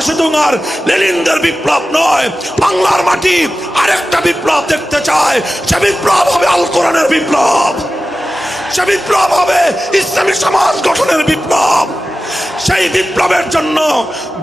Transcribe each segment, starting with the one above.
মাওসেদুং আর লেনিনদের বিপ্লব নয়, বাংলার মাটি আরেকটা বিপ্লব দেখতে চায়। সে বিপ্লব হবে আল কোরআনের বিপ্লব। সে বিপ্লব হবে ইসলামী সমাজ গঠনের বিপ্লব। সেই বিপ্লবের জন্য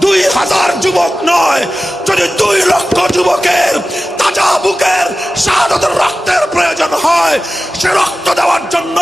দুই হাজার যুবক নয়, যদি দুই লক্ষ যুবকের তাজা বুকের শাহাদতের রক্তের প্রয়োজন হয়, সে রক্ত দেওয়ার জন্য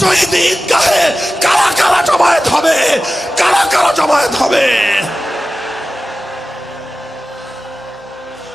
শহীদ ঈদগাহে কারা কারা জমায়েত হবে? কারা কারা জমায়েত হবে?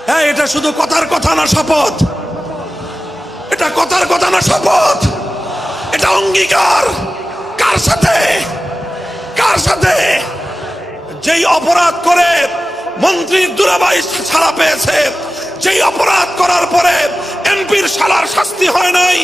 হ্যাঁ এটা শুধু কথার কথা না, শপথ। এটা কথার কথা না, শপথ। এটা অঙ্গীকার। কার সাথে? কার সাথে? যেই অপরাধ করে মন্ত্রীর দুরাবাই ছাড়া পেয়েছে, যেই অপরাধ করার পরে এমপির শালার শাস্তি হয় নাই,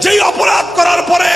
যেই অপরাধ করার পরে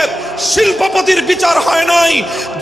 শিল্পপতির বিচার হয় নাই,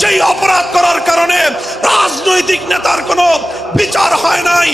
যেই অপরাধ করার কারণে রাজনৈতিক নেতার কোনো বিচার হয় নাই,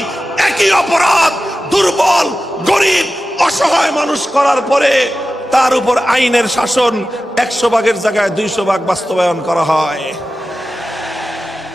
একই অপরাধ দুর্বল, গরিব, অসহায় মানুষ করার পরে তার উপর আইনের শাসন একশো ভাগের জায়গায় দুইশো ভাগ বাস্তবায়ন করা হয়।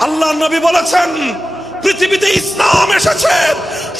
আল্লাহ নবী বলেছেন, পৃথিবীতে ইসলাম এসেছে,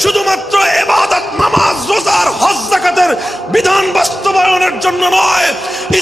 শুধুমাত্র এবাদত, নামাজ রোজার হজ জাকাতের বিধান বাস্তবায়নের জন্য নয়,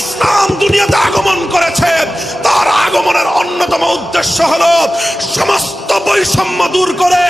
ইসলাম দুনিয়াতে আগমন করেছে। তার আগমনের অন্যতম উদ্দেশ্য হলো সমস্ত বৈষম্য দূর করে,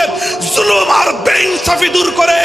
জুলুম আর বেইনসাফি দূর করে,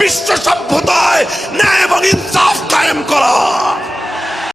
বিশ্ব সভ্যতায় ন্যায় এবং ইনসাফ কায়েম করা।